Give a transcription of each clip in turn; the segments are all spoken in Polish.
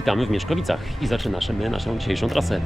witamy w Mieszkowicach i zaczynamy naszą dzisiejszą trasę.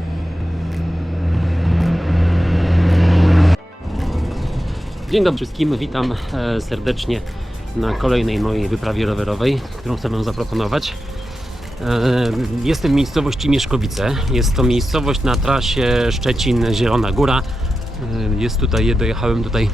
Dzień dobry wszystkim, witam e, serdecznie na kolejnej mojej wyprawie rowerowej, którą chcę Wam zaproponować. E, Jestem w miejscowości Mieszkowice. Jest to miejscowość na trasie Szczecin-Zielona Góra. E, Jest tutaj, dojechałem tutaj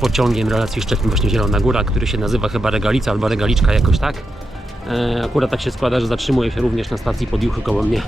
pociągiem relacji Szczecin właśnie Zielona Góra, który się nazywa chyba Regalica albo Regaliczka jakoś tak. E, Akurat tak się składa, że zatrzymuje się również na stacji Podjuchy koło mnie,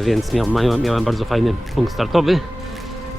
E, więc miał, miałem, bardzo fajny punkt startowy.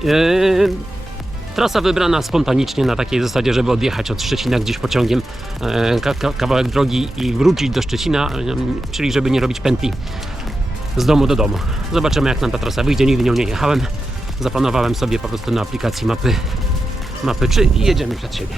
E, Trasa wybrana spontanicznie na takiej zasadzie, żeby odjechać od Szczecina gdzieś pociągiem ka- ka- kawałek drogi i wrócić do Szczecina, czyli żeby nie robić pętli z domu do domu. Zobaczymy jak nam ta trasa wyjdzie, nigdy nią nie jechałem. Zaplanowałem sobie po prostu na aplikacji mapy, mapy 3 i jedziemy przed siebie.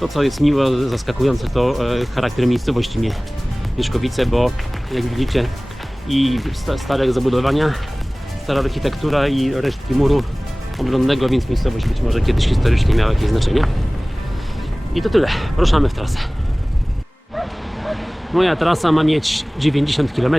To co jest miłe, zaskakujące to e, charakter miejscowości Mie- Mieszkowice, bo jak widzicie i sta- stare zabudowania, stara architektura i resztki muru obronnego, więc miejscowość być może kiedyś historycznie miała jakieś znaczenie. I to tyle. Ruszamy w trasę. Moja trasa ma mieć 90 km,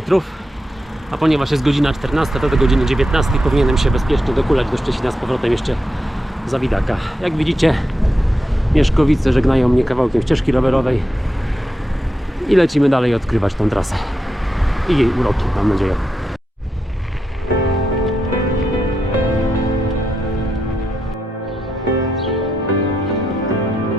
a ponieważ jest godzina 14, to do godziny 19 powinienem się bezpiecznie dokulać do Szczecina z powrotem jeszcze za Widaka. Jak widzicie, Mieszkowice żegnają mnie kawałkiem ścieżki rowerowej i lecimy dalej odkrywać tą trasę i jej uroki, mam nadzieję.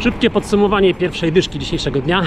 Szybkie podsumowanie pierwszej dyszki dzisiejszego dnia.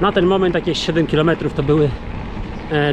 Na ten moment jakieś 7 km to były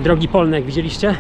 drogi polne, jak widzieliście.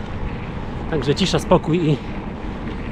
Także cisza, spokój i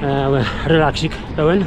e, relaksik pełen.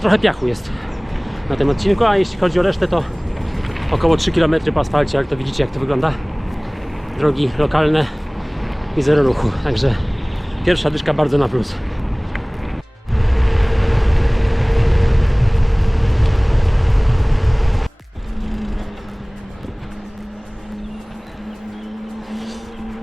Trochę piachu jest na tym odcinku, a jeśli chodzi o resztę, to około 3 km po asfalcie, jak to widzicie, jak to wygląda. Drogi lokalne i zero ruchu. Także pierwsza dyszka bardzo na plus.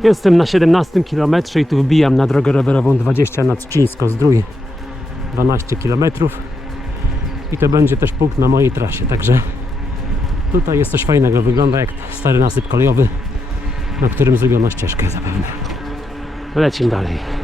Jestem na 17 km i tu wbijam na drogę rowerową 20 nad Trzcińsko Zdrój 12 km i to będzie też punkt na mojej trasie, także tutaj jest coś fajnego, wygląda jak stary nasyp kolejowy, na którym zrobiono ścieżkę zapewne. Lecimy dalej.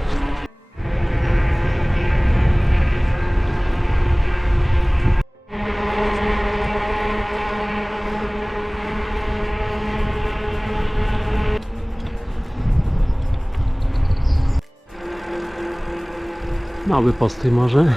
Mały postój może.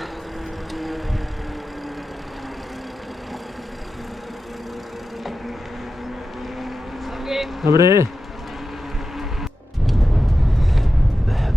Dobry.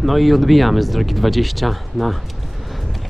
No i odbijamy z drogi 20 na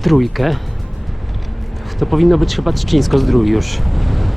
trójkę. To powinno być chyba Trzcińsko zdrój już.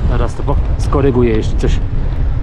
Zaraz to skoryguję, jeśli coś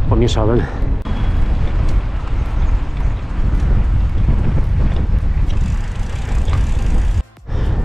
pomieszałem.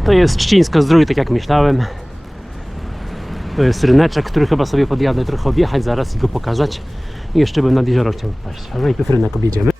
To jest Trzcińsko zdrój, tak jak myślałem. To jest ryneczek, który chyba sobie podjadę trochę objechać zaraz i go pokazać. I jeszcze bym nad jezioro chciał wpaść, ale najpierw rynek objedziemy.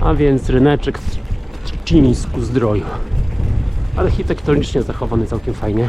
A więc ryneczek w Trzcińsku zdroju. Architektonicznie zachowany całkiem fajnie.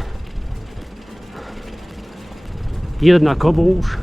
Jednakowoż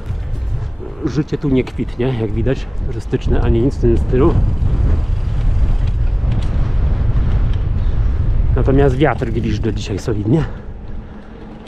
życie tu nie kwitnie, jak widać, turystyczne ani nic w tym stylu. Natomiast wiatr gwiżdży dzisiaj solidnie.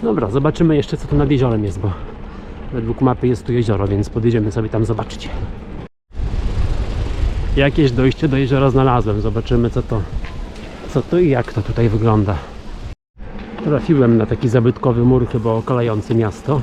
Dobra, zobaczymy jeszcze co tu nad jeziorem jest, bo według mapy jest tu jezioro, więc podjedziemy sobie tam zobaczyć. Jakieś dojście do jeziora znalazłem, zobaczymy co to, co to i jak to tutaj wygląda. Trafiłem na taki zabytkowy mur chyba okalający miasto.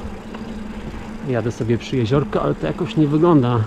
Jadę sobie przy jeziorku, ale to jakoś nie wygląda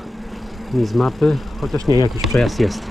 mi z mapy, chociaż nie, jakiś przejazd jest.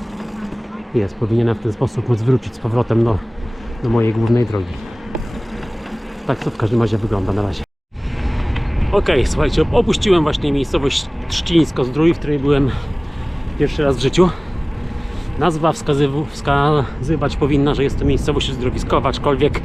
Jest, powinienem w ten sposób móc wrócić z powrotem do, do mojej głównej drogi. Tak to w każdym razie wygląda na razie. Ok, słuchajcie, opuściłem właśnie miejscowość Trzcińsko-Zdrój, w której byłem pierwszy raz w życiu. Nazwa wskazyw- wskazywać powinna, że jest to miejscowość zdrowiskowa, aczkolwiek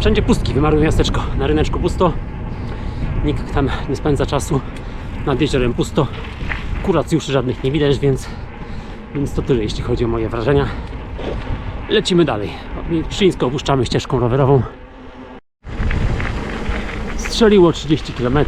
wszędzie pustki, wymarłe miasteczko. Na ryneczku pusto, nikt tam nie spędza czasu, nad jeziorem pusto. Kuracjuszy żadnych nie widać, więc, więc to tyle, jeśli chodzi o moje wrażenia. Lecimy dalej. Trzcińsko opuszczamy ścieżką rowerową. strzeliło 30 km.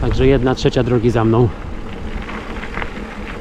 Także jedna trzecia drogi za mną.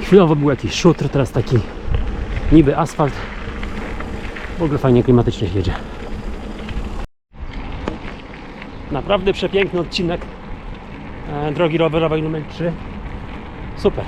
Chwilowo był jakiś szutr, teraz taki niby asfalt. W ogóle fajnie klimatycznie jedzie. Naprawdę przepiękny odcinek e, drogi rowerowej numer 3. Super.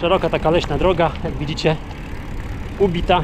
Szeroka taka leśna droga, jak widzicie, ubita.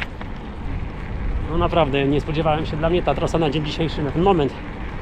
No naprawdę, nie spodziewałem się dla mnie ta trasa na dzień dzisiejszy, na ten moment,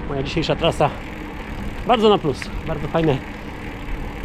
moja dzisiejsza trasa, bardzo na plus, bardzo fajne,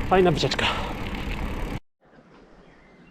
fajna wycieczka.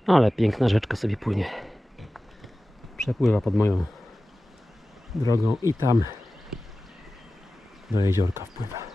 Ale piękna rzeczka sobie płynie. Przepływa pod moją drogą i tam do jeziorka wpływa.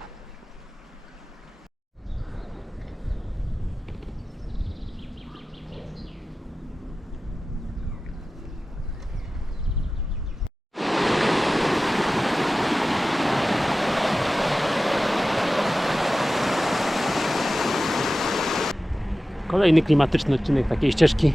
Kolejny klimatyczny odcinek takiej ścieżki.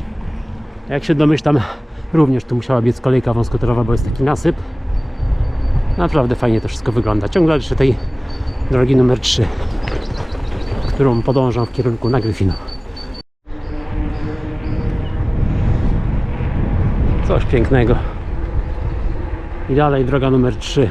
Jak się domyślam, również tu musiała biec kolejka wąskotorowa, bo jest taki nasyp. Naprawdę fajnie to wszystko wygląda. Ciągle jeszcze tej drogi numer 3, którą podążam w kierunku na Gryfino. Coś pięknego. I dalej droga numer 3.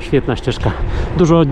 Świetna ścieżka. Dużo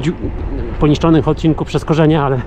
poniszczonych odcinków przez korzenie, ale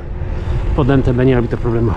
pod MTB nie robi to problemu.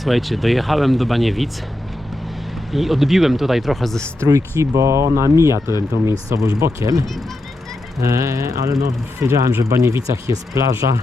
Słuchajcie, dojechałem do Baniewic i odbiłem tutaj trochę ze strójki, bo ona mija tę, tą miejscowość bokiem. E, ale no, wiedziałem, że w Baniewicach jest plaża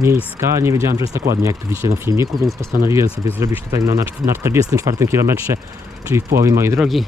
miejska. Nie wiedziałem, że jest tak ładnie, jak tu widzicie na filmiku, więc postanowiłem sobie zrobić tutaj no, na, na 44 km, czyli w połowie mojej drogi.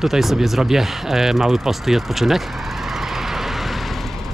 Tutaj sobie zrobię e, mały postój i odpoczynek.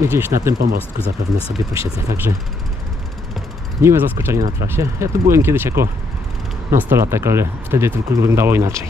Gdzieś na tym pomostku zapewne sobie posiedzę, także miłe zaskoczenie na trasie. Ja tu byłem kiedyś jako nastolatek, ale wtedy tylko wyglądało inaczej.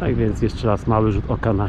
Tak więc jeszcze raz mały rzut oka na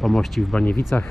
pomościk w Baniewicach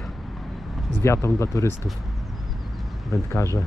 z wiatą dla turystów, wędkarze.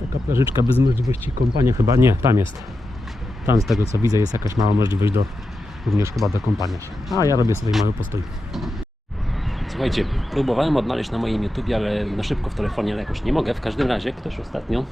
Taka plażyczka bez możliwości kąpania chyba nie, tam jest. Tam z tego co widzę jest jakaś mała możliwość do również chyba do kąpania się. A ja robię sobie mały postój. Słuchajcie, próbowałem odnaleźć na moim YouTubie, ale na szybko w telefonie, ale jakoś nie mogę. W każdym razie ktoś ostatnio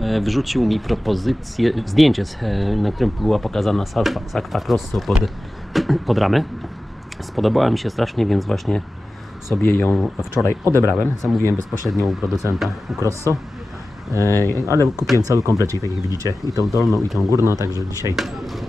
e, wyrzucił mi propozycję, zdjęcie, e, na którym była pokazana salfa, Crosso pod, pod ramę. Spodobała mi się strasznie, więc właśnie sobie ją wczoraj odebrałem. Zamówiłem bezpośrednio u producenta u Crosso. E, Ale kupiłem cały komplecik, tak jak widzicie, i tą dolną, i tą górną, także dzisiaj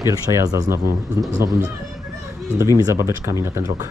pierwsza jazda z, nową, z, nowym, z nowymi zabaweczkami na ten rok.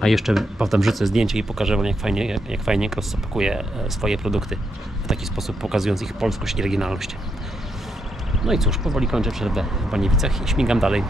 A jeszcze potem wrzucę zdjęcie i pokażę Wam, jak fajnie, jak, fajnie Crosso e, swoje produkty w taki sposób, pokazując ich polskość i oryginalność. No i cóż, powoli kończę przerwę w Baniewicach i śmigam dalej.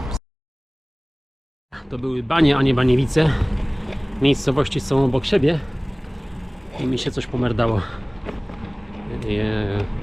To były Banie, a nie Baniewice. Miejscowości są obok siebie i mi się coś pomerdało. E,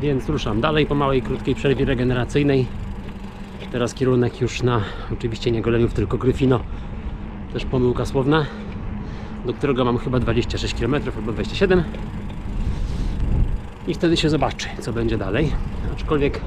Więc ruszam dalej po małej, krótkiej przerwie regeneracyjnej. Teraz kierunek już na, oczywiście nie Goleniów, tylko Gryfino. Też pomyłka słowna do którego mam chyba 26 km albo 27 i wtedy się zobaczy co będzie dalej. Aczkolwiek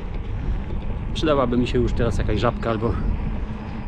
przydałaby mi się już teraz jakaś żabka albo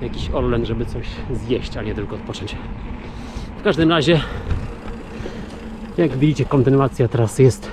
jakiś orlen, żeby coś zjeść, a nie tylko odpocząć. W każdym razie jak widzicie kontynuacja trasy jest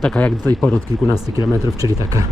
taka jak do tej pory od kilkunastu kilometrów, czyli taka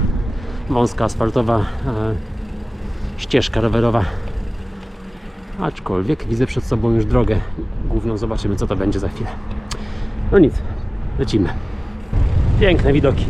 wąska asfaltowa e, ścieżka rowerowa Aczkolwiek widzę przed sobą już drogę główną. Zobaczymy, co to będzie za chwilę. No nic, lecimy. Piękne widoki.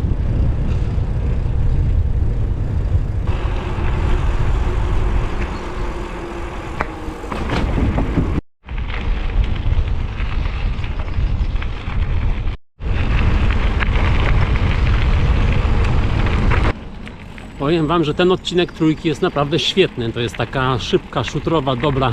Powiem Wam, że ten odcinek trójki jest naprawdę świetny. To jest taka szybka, szutrowa, dobra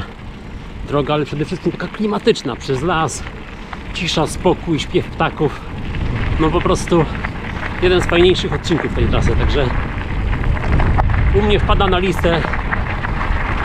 droga, ale przede wszystkim taka klimatyczna. Przez las, cisza, spokój, śpiew ptaków. No po prostu jeden z fajniejszych odcinków tej trasy. Także u mnie wpada na listę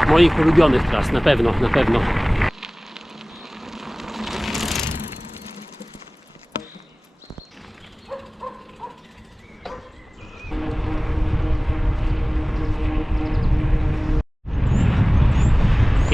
moich ulubionych tras. Na pewno, na pewno.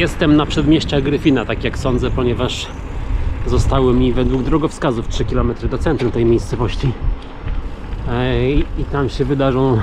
Jestem na przedmieściach Gryfina, tak jak sądzę, ponieważ zostały mi według drogowskazów 3 km do centrum tej miejscowości. E, I, I tam się wydarzą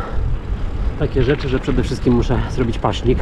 takie rzeczy, że przede wszystkim muszę zrobić paśnik.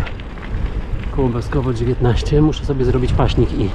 Koło Baskowo 19 muszę sobie zrobić paśnik i,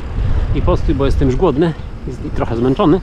i postój, bo jestem już głodny i, i trochę zmęczony.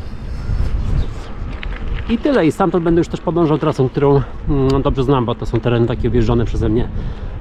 I tyle. I stamtąd będę już też podążał trasą, którą mm, dobrze znam, bo to są tereny takie objeżdżone przeze mnie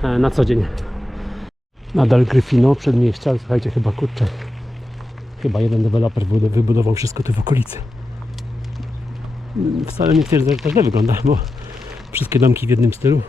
e, na co dzień. Nadal Gryfino, przedmieścia, ale słuchajcie, chyba kurczę. Chyba jeden deweloper wybudow- wybudował wszystko tu w okolicy. Wcale nie twierdzę, że to źle wygląda, bo wszystkie domki w jednym stylu,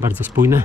bardzo spójne,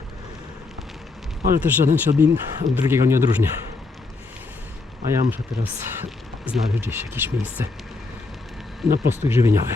ale też żaden się od, od drugiego nie odróżnia. A ja muszę teraz znaleźć gdzieś jakieś miejsce na postój żywieniowy.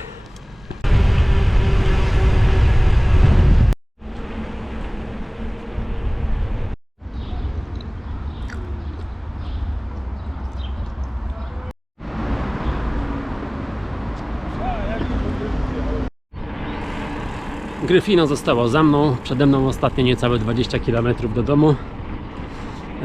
Gryfino zostało za mną, przede mną ostatnie niecałe 20 km do domu.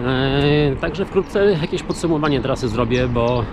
Eee, także wkrótce jakieś podsumowanie trasy zrobię, bo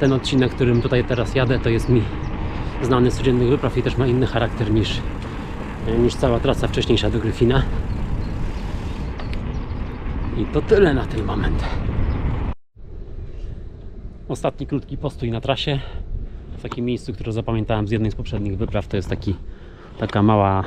ten odcinek, którym tutaj teraz jadę, to jest mi znany z codziennych wypraw i też ma inny charakter niż, niż cała trasa wcześniejsza do Gryfina. I to tyle na ten moment. Ostatni krótki postój na trasie. W takim miejscu, które zapamiętałem z jednej z poprzednich wypraw, to jest taki, taka mała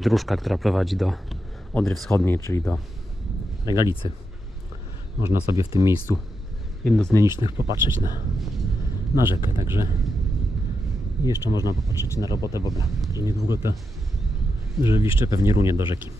dróżka, która prowadzi do Odry Wschodniej, czyli do Regalicy. Można sobie w tym miejscu jedno z nielicznych popatrzeć na, na rzekę, także jeszcze można popatrzeć na robotę Boga, że niedługo to drzewiszcze pewnie runie do rzeki.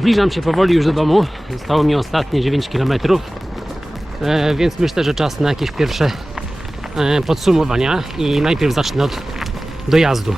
Zbliżam się powoli już do domu. Zostało mi ostatnie 9 km. E, więc myślę, że czas na jakieś pierwsze e, podsumowania. I najpierw zacznę od dojazdu. E,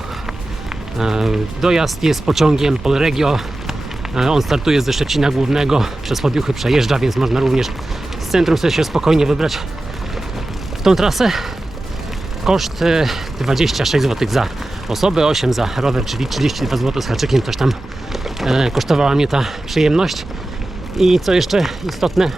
dojazd jest pociągiem Polregio. On startuje ze Szczecina Głównego, przez Chobiuchy przejeżdża, więc można również z centrum sobie się spokojnie wybrać w tą trasę. Koszt e, 26 zł za osobę, 8 za rower, czyli 32 zł z haczykiem. Coś tam kosztowała mnie ta przyjemność. I co jeszcze istotne,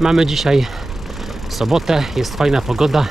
mamy dzisiaj sobotę, jest fajna pogoda,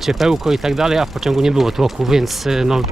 ciepełko i tak dalej, a w pociągu nie było tłoku, więc e, no,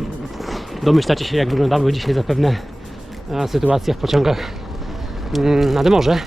domyślacie się jak wyglądały dzisiaj zapewne e, sytuacja w pociągach mm, nad morze.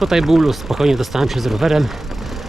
Tutaj był luz, spokojnie dostałem się z rowerem,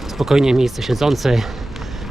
spokojnie miejsce siedzące,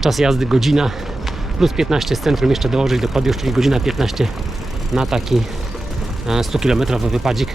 czas jazdy godzina, plus 15 z centrum jeszcze dołożyć do podjazd, czyli godzina 15 na taki 100 km wypadzik,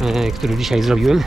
e, który dzisiaj zrobiłem.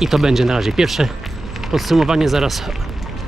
I to będzie na razie pierwsze podsumowanie. Zaraz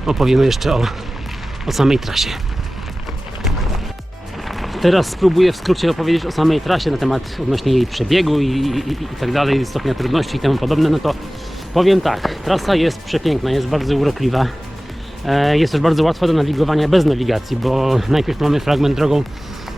opowiemy jeszcze o, o samej trasie. Teraz spróbuję w skrócie opowiedzieć o samej trasie na temat odnośnie jej przebiegu i, i, i tak dalej, stopnia trudności i temu podobne. No to powiem tak, trasa jest przepiękna, jest bardzo urokliwa. E, Jest też bardzo łatwa do nawigowania bez nawigacji, bo najpierw mamy fragment drogą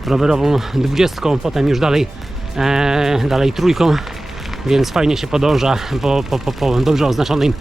rowerową 20, potem już dalej, e, dalej trójką, więc fajnie się podąża po, po, po, po dobrze oznaczonej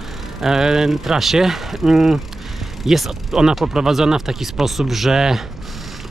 e, trasie. Mm, Jest ona poprowadzona w taki sposób, że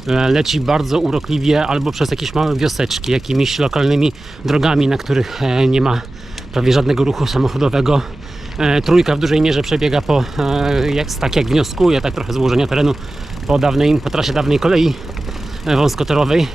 e, leci bardzo urokliwie albo przez jakieś małe wioseczki, jakimiś lokalnymi drogami, na których e, nie ma prawie żadnego ruchu samochodowego. E, Trójka w dużej mierze przebiega po, jak, tak jak wnioskuję, tak trochę złożenia terenu po, dawnej, po trasie dawnej kolei wąskotorowej.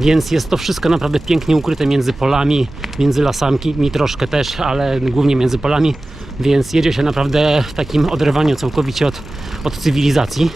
Więc jest to wszystko naprawdę pięknie ukryte między polami, między lasami troszkę też, ale głównie między polami. Więc jedzie się naprawdę w takim oderwaniu całkowicie od, od cywilizacji.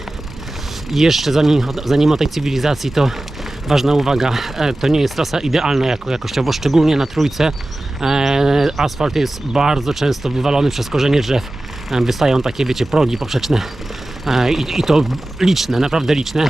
I jeszcze zanim, zanim o tej cywilizacji, to ważna uwaga, e, to nie jest trasa idealna jako jakościowo, szczególnie na trójce. E, Asfalt jest bardzo często wywalony przez korzenie drzew. E, Wystają takie, wiecie, progi poprzeczne i, i to liczne, naprawdę liczne.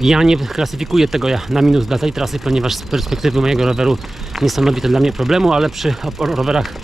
Ja nie klasyfikuję tego na minus dla tej trasy, ponieważ z perspektywy mojego roweru nie stanowi to dla mnie problemu, ale przy rowerach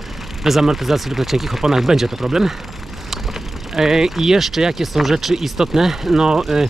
bez amortyzacji lub na cienkich oponach będzie to problem. E, I jeszcze jakie są rzeczy istotne? No, e,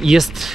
jest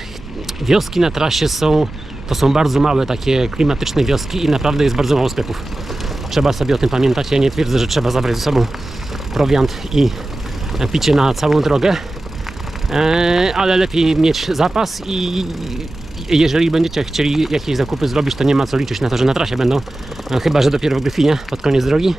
wioski na trasie są, to są bardzo małe takie klimatyczne wioski i naprawdę jest bardzo mało sklepów. Trzeba sobie o tym pamiętać. Ja nie twierdzę, że trzeba zabrać ze sobą prowiant i picie na całą drogę, ale lepiej mieć zapas i jeżeli będziecie chcieli jakieś zakupy zrobić, to nie ma co liczyć na to, że na trasie będą, no, chyba że dopiero w Gryfinie pod koniec drogi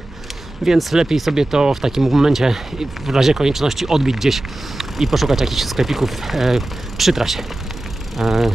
więc lepiej sobie to w takim momencie w razie konieczności odbić gdzieś i poszukać jakichś sklepików e, przy trasie. E,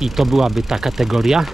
I to byłaby ta kategoria.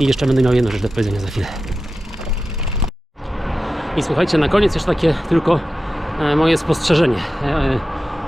I jeszcze będę miał jedną rzecz do powiedzenia za chwilę. I słuchajcie, na koniec jeszcze takie tylko e, moje spostrzeżenie.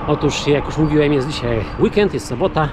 Otóż, jak już mówiłem, jest dzisiaj weekend, jest sobota,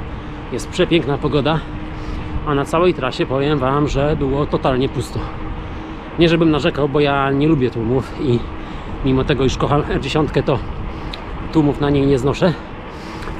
jest przepiękna pogoda, a na całej trasie powiem Wam, że było totalnie pusto. Nie żebym narzekał, bo ja nie lubię tłumów i mimo tego, iż kocham R10, to tłumów na niej nie znoszę.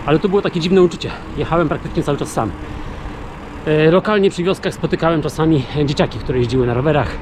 Ale to było takie dziwne uczucie. Jechałem praktycznie cały czas sam. E, Lokalnie przy wioskach spotykałem czasami dzieciaki, które jeździły na rowerach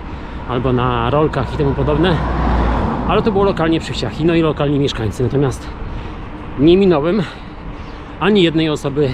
albo na rolkach i temu podobne. Ale to było lokalnie przy wsiach i no i lokalni mieszkańcy. Natomiast nie minąłem ani jednej osoby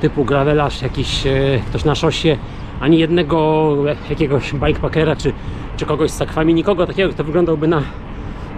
typu gravelarz, jakiś e, ktoś na szosie, ani jednego jakiegoś bikepackera czy, czy kogoś z sakwami, nikogo takiego, kto wyglądałby na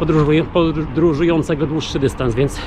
podróżuj- podróżującego dłuższy dystans, więc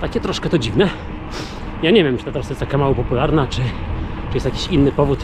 takie troszkę to dziwne. Ja nie wiem, czy ta trasa jest taka mało popularna, czy, czy jest jakiś inny powód,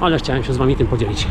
ale chciałem się z Wami tym podzielić.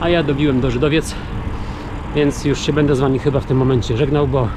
A ja dobiłem do Żydowiec, więc już się będę z Wami chyba w tym momencie żegnał, bo,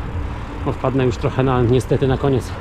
bo wpadnę już trochę na, niestety na koniec.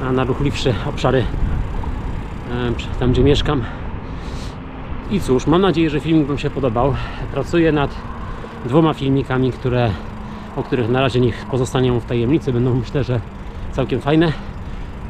Na naruchliwsze obszary e, tam gdzie mieszkam. I cóż, mam nadzieję, że filmik Wam się podobał. Pracuję nad dwoma filmikami, które, o których na razie niech pozostaną w tajemnicy. Będą myślę, że całkiem fajne.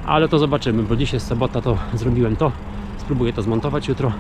Ale to zobaczymy, bo dziś jest sobota, to zrobiłem to. Spróbuję to zmontować jutro.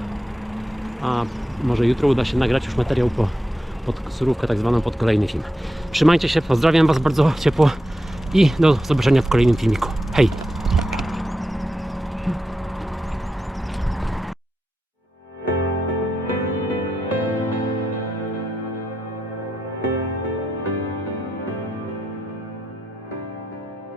A może jutro uda się nagrać już materiał po, pod surówkę tak zwaną pod kolejny film trzymajcie się, pozdrawiam Was bardzo ciepło i do zobaczenia w kolejnym filmiku. Hej!